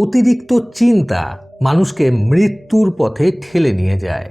অতিরিক্ত চিন্তা মানুষকে মৃত্যুর পথে ঠেলে নিয়ে যায়।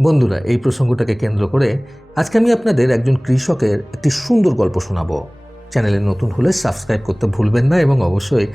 বন্ধুরা, এই প্রসঙ্গটাকে কেন্দ্র করে আজকে আমি আপনাদের একজন কৃষকের একটি সুন্দর গল্প শোনাবো। চ্যানেলে নতুন হলে সাবস্ক্রাইব করতে ভুলবেন না এবং অবশ্যই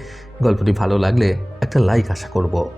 গল্পটি ভালো লাগলে একটা লাইক আশা করব।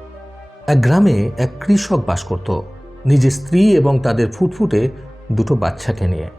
এক গ্রামে এক কৃষক বাস করত। নিজের স্ত্রী এবং তাদের ফুটফুটে দুটো বাচ্চাকে নিয়ে।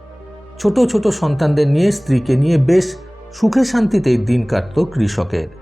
ছোট ছোট সন্তানদের নিয়ে স্ত্রীকে নিয়ে বেশ সুখে শান্তিতেই দিন কাটত কৃষকের।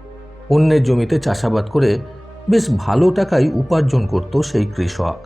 অন্যের জমিতে চাষাবাদ করে বেশ ভালো টাকাই উপার্জন করত সেই কৃষক।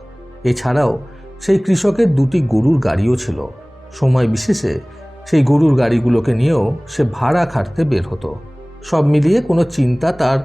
এছাড়াও সেই কৃষকের দুটি গরুর গাড়িও ছিল। সময় বিশেষে সেই গরুর গাড়িগুলোকে নিয়েও সে ভাড়া খাটতে বের হতো। সব মিলিয়ে কোনো চিন্তা তার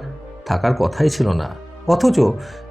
থাকার কথাই ছিল না। অথচ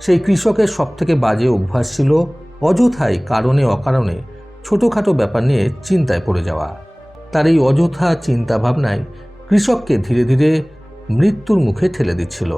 সেই কৃষকের সবথেকে বাজে অভ্যাস ছিল অযথাই কারণে অকারণে ছোটোখাটো ব্যাপার নিয়ে চিন্তায় পড়ে যাওয়া। তার এই অযথা চিন্তা ভাবনায় কৃষককে ধীরে ধীরে মৃত্যুর মুখে ঠেলে দিচ্ছিল।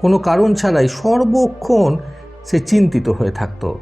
কোনো কারণ ছাড়াই সর্বক্ষণ সে চিন্তিত হয়ে থাকত।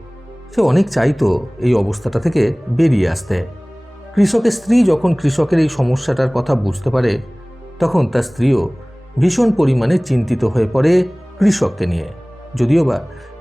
সে অনেক চাইতো এই অবস্থাটা থেকে বেরিয়ে আসতে। কৃষকের স্ত্রী যখন কৃষকের এই সমস্যাটার কথা বুঝতে পারে, তখন তার স্ত্রীও ভীষণ পরিমাণে চিন্তিত হয়ে পড়ে কৃষককে নিয়ে। যদিও বা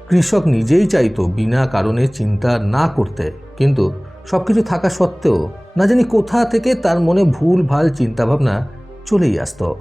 কৃষক নিজেই চাইতো বিনা কারণে চিন্তা না করতে, কিন্তু সব কিছু থাকা সত্ত্বেও না জানি কোথা থেকে তার মনে ভুল ভালো চিন্তাভাবনা চলেই আসতো।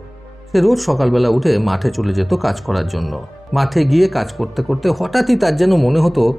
সে রোজ সকালবেলা উঠে মাঠে চলে যেত কাজ করার জন্য। মাঠে গিয়ে কাজ করতে করতে হঠাৎই তার যেন মনে হতো,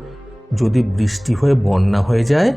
যদি বৃষ্টি হয়ে বন্যা হয়ে যায়,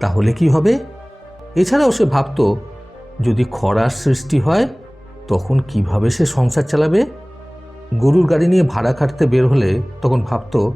তাহলে কি হবে? এছাড়াও সে ভাবতো, যদি খরার সৃষ্টি হয়, তখন কীভাবে সে সংসার চালাবে? গরুর গাড়ি নিয়ে ভাড়া খাটতে বের হলে তখন ভাবতো,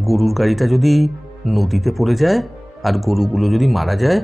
গরুর গাড়িটা যদি নদীতে পড়ে যায় আর গরুগুলো যদি মারা যায়,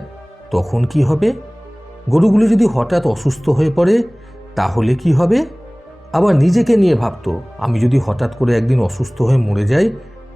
তখন কি হবে? গরুগুলো যদি হঠাৎ অসুস্থ হয়ে পড়ে তাহলে কি হবে? আবার নিজেকে নিয়ে ভাবত, আমি যদি হঠাৎ করে একদিন অসুস্থ হয়ে মরে যাই,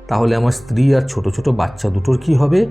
তাহলে আমার স্ত্রী আর ছোট ছোট বাচ্চা দুটোর কি হবে?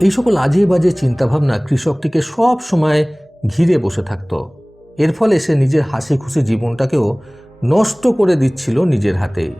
এই সকল আজে বাজে চিন্তাভাবনা কৃষকটিকে সব সময় ঘিরে বসে থাকত। এর ফলে সে নিজের হাসি খুশি জীবনটাকেও নষ্ট করে দিচ্ছিল নিজের হাতেই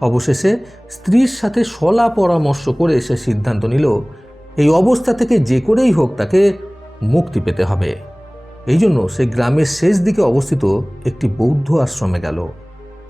অবশেষে স্ত্রীর সাথে সলা পরামর্শ করে সে সিদ্ধান্ত নিল, এই অবস্থা থেকে যে করেই হোক তাকে মুক্তি পেতে হবে। এই জন্য সে গ্রামের শেষ দিকে অবস্থিত একটি বৌদ্ধ আশ্রমে গেল।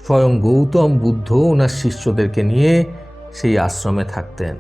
স্বয়ং গৌতম বুদ্ধ ওনার শিষ্যদেরকে নিয়ে সেই আশ্রমে থাকতেন।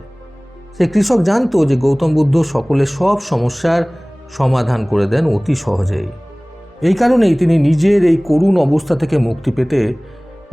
সে কৃষক জানতো যে গৌতম বুদ্ধ সকলের সব সমস্যার সমাধান করে দেন অতি সহজেই। এই কারণেই তিনি নিজের এই করুণ অবস্থা থেকে মুক্তি পেতে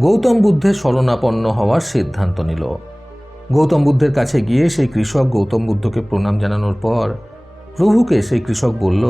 গৌতম বুদ্ধের শরণাপন্ন হওয়ার সিদ্ধান্ত নিল। গৌতম বুদ্ধের কাছে গিয়ে সেই কৃষক গৌতম বুদ্ধকে প্রণাম জানানোর পর প্রভুকে সেই কৃষক বলল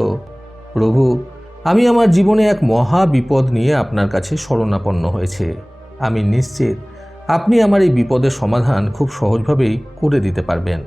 প্রভু, আমি আমার জীবনে এক মহা বিপদ নিয়ে আপনার কাছে শরণাপন্ন হয়েছে। আমি নিশ্চিত আপনি আমার এই বিপদের সমাধান খুব সহজভাবেই করে দিতে পারবেন।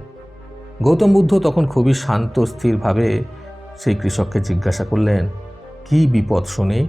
গৌতম বুদ্ধ তখন খুবই শান্ত, স্থিরভাবে সেই কৃষককে জিজ্ঞাসা করলেন, কি বিপদ শুনে?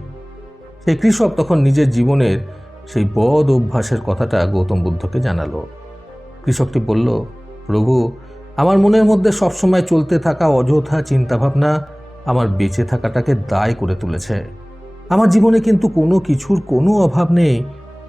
সেই কৃষক তখন নিজের জীবনের সেই বদ অভ্যাসের কথাটা গৌতম বুদ্ধকে জানালো। কৃষকটি বলল, প্রভু, আমার মনের মধ্যে সবসময় চলতে থাকা অযথা চিন্তাভাবনা আমার বেঁচে থাকাটাকে দায় করে তুলেছে। আমার জীবনে কিন্তু কোনো কিছুর কোনো অভাব নেই।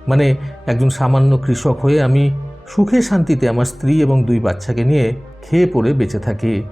মানে একজন সামান্য কৃষক হয়ে আমি সুখে শান্তিতে আমার স্ত্রী এবং দুই বাচ্চাকে নিয়ে খেয়ে পড়ে বেঁচে থাকি।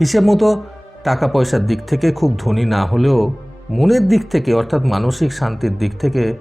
হিসেব মতো টাকা পয়সার দিক থেকে খুব ধনী না হলেও মনের দিক থেকে অর্থাৎ মানসিক শান্তির দিক থেকে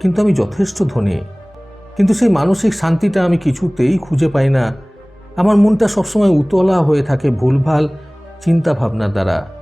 কিন্তু আমি যথেষ্ট ধনী। কিন্তু সেই মানসিক শান্তিটা আমি কিছুতেই খুঁজে পাই না। আমার মনটা সবসময় উতলা হয়ে থাকে ভুলভাল চিন্তাভাবনার দ্বারা।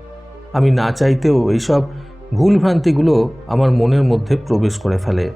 আমি না চাইতেও এইসব ভুলভ্রান্তিগুলো আমার মনের মধ্যে প্রবেশ করে ফেলে।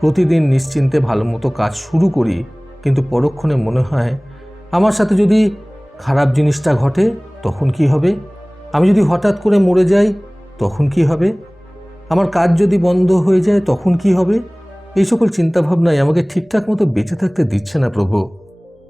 প্রতিদিন নিশ্চিন্তে ভালো মতো কাজ শুরু করি, কিন্তু পরক্ষণে মনে হয়, আমার সাথে যদি খারাপ জিনিসটা ঘটে, তখন কি হবে? আমি যদি হঠাৎ করে মরে যাই, তখন কি হবে? আমার কাজ যদি বন্ধ হয়ে যায়, তখন কি হবে? এই সকল চিন্তাভাবনায় আমাকে ঠিকঠাক মতো বেঁচে থাকতে দিচ্ছে না প্রভু।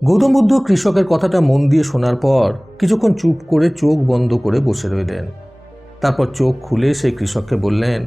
গৌতম বুদ্ধ কৃষকের কথাটা মন দিয়ে শোনার পর কিছুক্ষণ চুপ করে চোখ বন্ধ করে বসে রইলেন। তারপর চোখ খুলে সেই কৃষককে বললেন,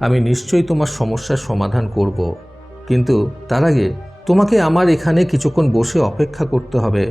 আমি নিশ্চয়ই তোমার সমস্যার সমাধান করব, কিন্তু তার আগে তোমাকে আমার এখানে কিছুক্ষণ বসে অপেক্ষা করতে হবে।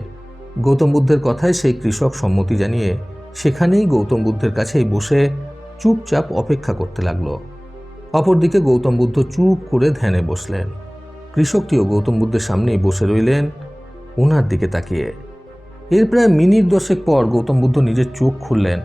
গৌতম বুদ্ধের কথায় সেই কৃষক সম্মতি জানিয়ে সেখানেই গৌতম বুদ্ধের কাছেই বসে চুপচাপ অপেক্ষা করতে লাগল। অপরদিকে গৌতম বুদ্ধ চুপ করে ধ্যানে বসলেন। কৃষকটিও গৌতম বুদ্ধের সামনেই বসে রইলেন ওনার দিকে তাকিয়ে। এর প্রায় মিনিট দশেক পর গৌতম বুদ্ধ নিজের চোখ খুললেন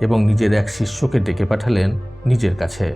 এবং নিজের এক শিষ্যকে ডেকে পাঠালেন নিজের কাছে।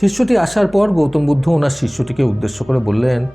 শিষ্যটি আসার পর গৌতম বুদ্ধ ওনার শিষ্যটিকে উদ্দেশ্য করে বললেন,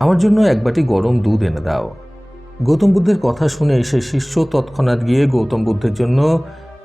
আমার জন্য এক বাটি গরম দুধ এনে দাও। গৌতম বুদ্ধের কথা শুনে সেই শিষ্য তৎক্ষণাৎ গিয়ে গৌতম বুদ্ধের জন্য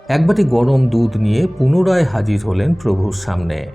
এক বাটি গরম দুধ নিয়ে পুনরায় হাজির হলেন প্রভুর সামনে।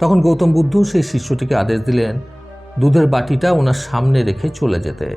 তখন গৌতম বুদ্ধ সেই শিষ্যটিকে আদেশ দিলেন, দুধের বাটিটা ওনার সামনে রেখে চলে যেতে।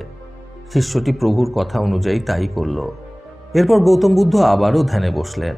শিষ্যটি প্রভুর কথা অনুযায়ী তাই করল। এরপর গৌতম বুদ্ধ আবারও ধ্যানে বসলেন।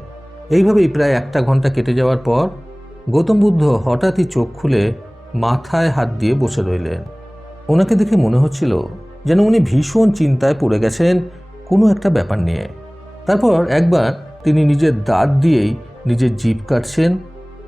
এইভাবেই প্রায় একটা ঘণ্টা কেটে যাওয়ার পর গৌতম বুদ্ধ হঠাৎই চোখ খুলে মাথায় হাত দিয়ে বসে রইলেন। ওনাকে দেখে মনে হচ্ছিল যেন উনি ভীষণ চিন্তায় পড়ে গেছেন কোনো একটা ব্যাপার নিয়ে। তারপর একবার তিনি নিজের দাঁত দিয়েই নিজের জিভ কাটছেন,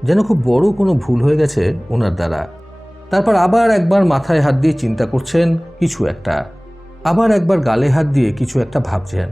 যেন খুব বড় কোনো ভুল হয়ে গেছে ওনার দ্বারা। তারপর আবার একবার মাথায় হাত দিয়ে চিন্তা করছেন কিছু একটা। আবার একবার গালে হাত দিয়ে কিছু একটা ভাবছেন।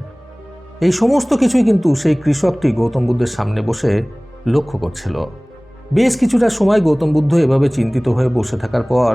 এই সমস্ত কিছুই কিন্তু সেই কৃষকটি গৌতম বুদ্ধের সামনে বসে লক্ষ্য করছিল। বেশ কিছুটা সময় গৌতম বুদ্ধ এভাবে চিন্তিত হয়ে বসে থাকার পর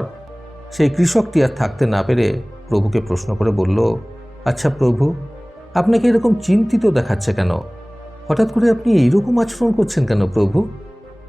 সেই কৃষকটি আর থাকতে না পেরে প্রভুকে প্রশ্ন করে বলল আচ্ছা প্রভু, আপনাকে এরকম চিন্তিত দেখাচ্ছে কেন? হঠাৎ করে আপনি এইরকম আচরণ করছেন কেন প্রভু?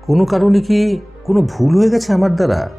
কোনো কারণে কি কোনো ভুল হয়ে গেছে আমার দ্বারা?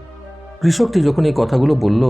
কৃষকটি যখন এই কথাগুলো বলল,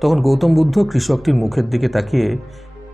তখন গৌতম বুদ্ধ কৃষকটির মুখের দিকে তাকিয়ে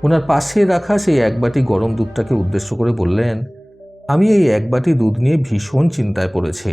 ওনার পাশে রাখা সেই এক বাটি গরম দুধটাকে উদ্দেশ্য করে বললেন, আমি এই এক বাটি দুধ নিয়ে ভীষণ চিন্তায় পড়েছি।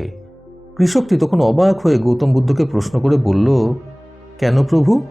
কৃষকটি তখন অবাক হয়ে গৌতম বুদ্ধকে প্রশ্ন করে বলল, কেন প্রভু?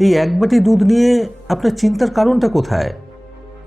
এই এক বাটি দুধ নিয়ে আপনার চিন্তার কারণটা কোথায়?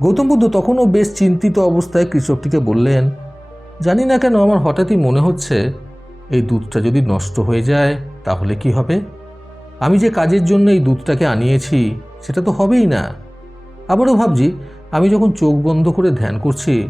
গৌতম বুদ্ধ তখনও বেশ চিন্তিত অবস্থায় কৃষকটিকে বললেন, জানি না কেন আমার হঠাৎই মনে হচ্ছে, এই দুধটা যদি নষ্ট হয়ে যায় তাহলে কি হবে? আমি যে কাজের জন্য এই দুধটাকে আনিয়েছি, সেটা তো হবেই না। আবারও ভাবছি, আমি যখন চোখ বন্ধ করে ধ্যান করছি,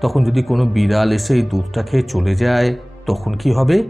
তখন যদি কোনো বিড়াল এসে এই দুধটা খেয়ে চলে যায়, তখন কি হবে?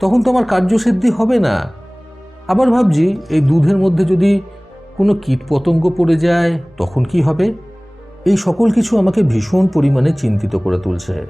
তখন তো আমার কার্যসিদ্ধি হবে না। আবার ভাবছি, এই দুধের মধ্যে যদি কোনো কীটপতঙ্গ পড়ে যায়, তখন কি হবে? এই সকল কিছু আমাকে ভীষণ পরিমাণে চিন্তিত করে তুলছে।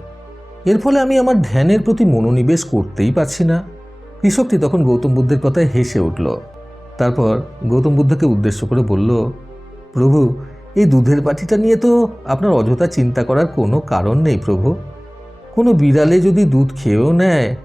এর ফলে আমি আমার ধ্যানের প্রতি মনোনিবেশ করতেই পারছি না। কৃষকটি তখন গৌতম বুদ্ধের কথায় হেসে উঠল। তারপর গৌতম বুদ্ধকে উদ্দেশ্য করে বলল প্রভু, এই দুধের বাটিটা নিয়ে তো আপনার অযথা চিন্তা করার কোনো কারণ নেই প্রভু। কোনো বিড়ালে যদি দুধ খেয়েও নেয়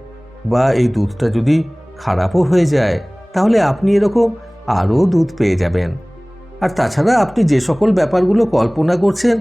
বা এই দুধটা যদি খারাপও হয়ে যায়, তাহলে আপনি এরকম আরও দুধ পেয়ে যাবেন। আর তাছাড়া আপনি যে সকল ব্যাপারগুলো কল্পনা করছেন,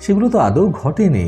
সেগুলো তো আদৌ ঘটেনি।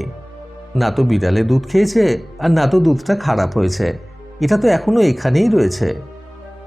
না তো বিড়ালে দুধ খেয়েছে, আর না তো দুধটা খারাপ হয়েছে। এটা তো এখনও এখানেই রয়েছে।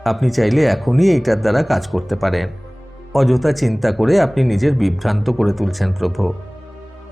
আপনি চাইলে এখনই এইটার দ্বারা কাজ করতে পারেন। অযথা চিন্তা করে আপনি নিজের বিভ্রান্ত করে তুলছেন প্রভু।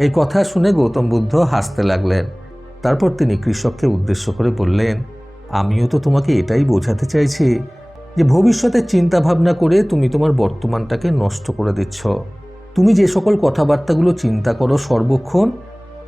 এই কথা শুনে গৌতম বুদ্ধ হাসতে লাগলেন। তারপর তিনি কৃষককে উদ্দেশ্য করে বললেন, আমিও তো তোমাকে এটাই বোঝাতে চাইছি যে ভবিষ্যতের চিন্তা ভাবনা করে তুমি তোমার বর্তমানটাকে নষ্ট করে দিচ্ছ। তুমি যে সকল কথাবার্তাগুলো চিন্তা করো সর্বক্ষণ,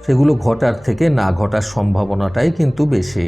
সেগুলো ঘটার থেকে না ঘটার সম্ভাবনাটাই কিন্তু বেশি।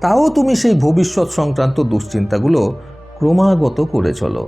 তাও তুমি সেই ভবিষ্যৎ সংক্রান্ত দুশ্চিন্তাগুলো ক্রমাগত করে চলো।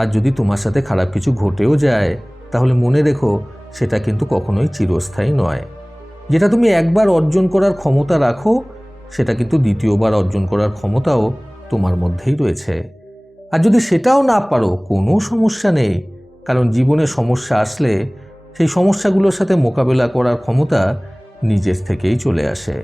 আর যদি তোমার সাথে খারাপ কিছু ঘটেও যায়, তাহলে মনে রেখো সেটা কিন্তু কখনোই চিরস্থায়ী নয়। যেটা তুমি একবার অর্জন করার ক্ষমতা রাখো, সেটা কিন্তু দ্বিতীয়বার অর্জন করার ক্ষমতাও তোমার মধ্যেই রয়েছে। আর যদি সেটাও না পারো, কোনো সমস্যা নেই, কারণ জীবনে সমস্যা আসলে সেই সমস্যাগুলোর সাথে মোকাবেলা করার ক্ষমতা নিজের থেকেই চলে আসে।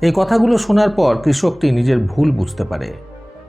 এই কথাগুলো শোনার পর কৃষকটি নিজের ভুল বুঝতে পারে।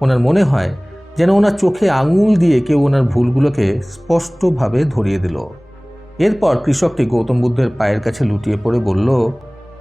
ওনার মনে হয় যেন ওনার চোখে আঙুল দিয়ে কেউ ওনার ভুলগুলোকে স্পষ্টভাবে ধরিয়ে দিল। এরপর কৃষকটি গৌতম বুদ্ধের পায়ের কাছে লুটিয়ে পড়ে বলল,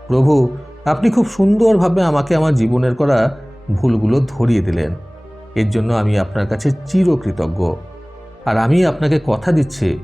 প্রভু, আপনি খুব সুন্দরভাবে আমাকে আমার জীবনের করা ভুলগুলো ধরিয়ে দিলেন। এর জন্য আমি আপনার কাছে চিরকৃতজ্ঞ। আর আমি আপনাকে কথা দিচ্ছি,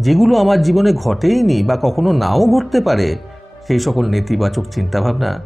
যেগুলো আমার জীবনে ঘটেইনি বা কখনো নাও ঘটতে পারে, সেই সকল নেতিবাচক চিন্তাভাবনা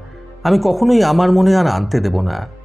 আমি কখনোই আমার মনে আর আনতে দেব না।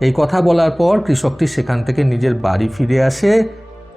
এই কথা বলার পর কৃষকটি সেখান থেকে নিজের বাড়ি ফিরে আসে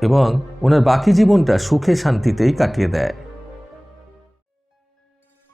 এবং ওনার বাকি জীবনটা সুখে শান্তিতেই কাটিয়ে দেয়।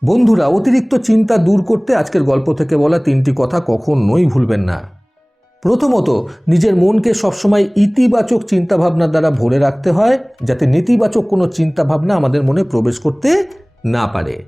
বন্ধুরা, অতিরিক্ত চিন্তা দূর করতে আজকের গল্প থেকে বলা তিনটি কথা কখনোই ভুলবেন না। প্রথমত, নিজের মনকে সবসময় ইতিবাচক চিন্তাভাবনার দ্বারা ভরে রাখতে হয়, যাতে নেতিবাচক কোনো চিন্তাভাবনা আমাদের মনে প্রবেশ করতে না পারে।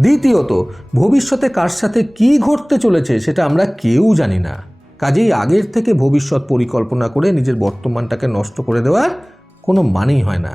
দ্বিতীয়ত, ভবিষ্যতে কার সাথে কি ঘটতে চলেছে সেটা আমরা কেউ জানি না। কাজেই আগের থেকে ভবিষ্যৎ পরিকল্পনা করে নিজের বর্তমানটাকে নষ্ট করে দেওয়ার কোনো মানেই হয় না।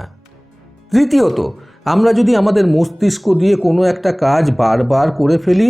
তৃতীয়ত, আমরা যদি আমাদের মস্তিষ্ক দিয়ে কোনো একটা কাজ বারবার করে ফেলি,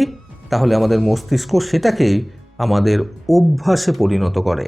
তাহলে আমাদের মস্তিষ্ক সেটাকেই আমাদের অভ্যাসে পরিণত করে।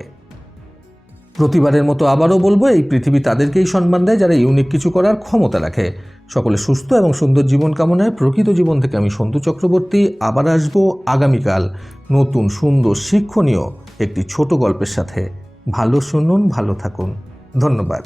প্রতিবারের মতো আবারও বলব, এই পৃথিবী তাদেরকেই সম্মান দেয় যারা ইউনিক কিছু করার ক্ষমতা রাখে। সকলে সুস্থ এবং সুন্দর জীবন কামনায় প্রকৃত জীবন থেকে আমি সন্তু চক্রবর্তী, আবার আসব আগামীকাল নতুন সুন্দর শিক্ষণীয় একটি ছোট গল্পের সাথে ভালো শুনুন ভালো থাকুন। ধন্যবাদ।